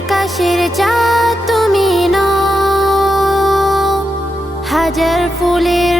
আকাশের চাঁদ তুমি ন হাজার ফুলের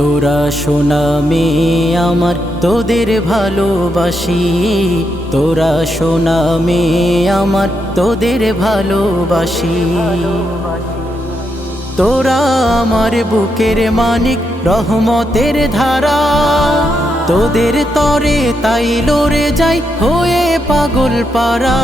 তোরা সোনা মেয়ে আমার, তোদের ভালোবাসি। তোরা সোনা মেয়ে আমার, তোদের ভালোবাসি। তোরা আমার বুকের মানিক, রহমতের ধারা। তোদের তরে তাই লড়ে যাই, হয়ে পাগল পারা।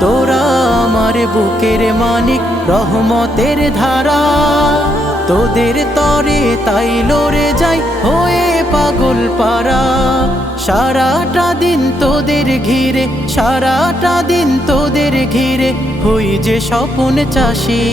তোরা আমার বুকের মানিক, রহমতের ধারা। তোদের তরে তাই লড়ে যাই হয়ে পাগল পারা সারাটা দিন তোদের ঘিরে, সারাটা দিন তোদের ঘিরে হই যে স্বপন চাষি।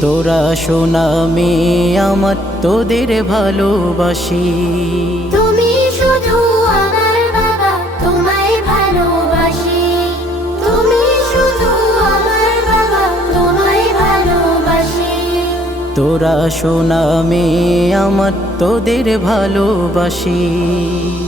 তোরা সোনা মেয়ে আমার, তোদের ভালোবাসি। তোরা সোনা মেয়ে আমার তোদের ভালোবাসি।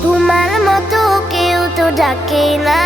তোমার মতো কেউ তো ডাকে না।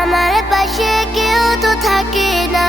আমার পাশে কেউ তো থাকে না।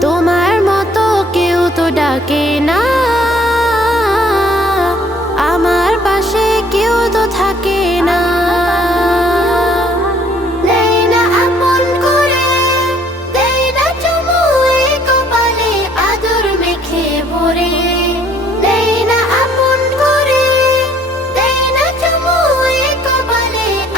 তোমার মতো কেউ তো ডাকে না।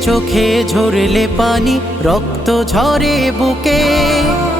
চোখে ঝরলে পানি, রক্ত ঝরে বুকে।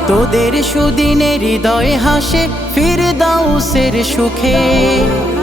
তোদের সুদিনে হৃদয় হাসে ফির দাউসের সুখে।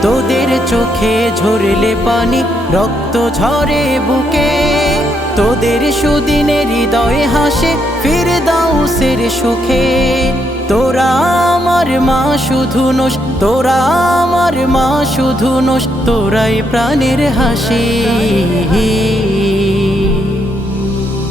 তোদের চোখে ঝরলে পানি, রক্ত ঝরে বুকে। তোদের সুদিনে হৃদয় হাসে ফির দাউসের সুখে। তোরা আমার মা, শুধু নোস, তোরা আমার মা, শুধু নোস, তোরাই প্রাণের হাসি।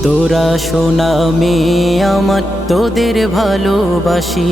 তোরা সোনা মেয়ে আমার তোদের ভালোবাসি।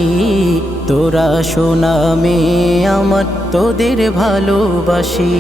তোরা সোনা মেয়ে আমার তোদের ভালোবাসি।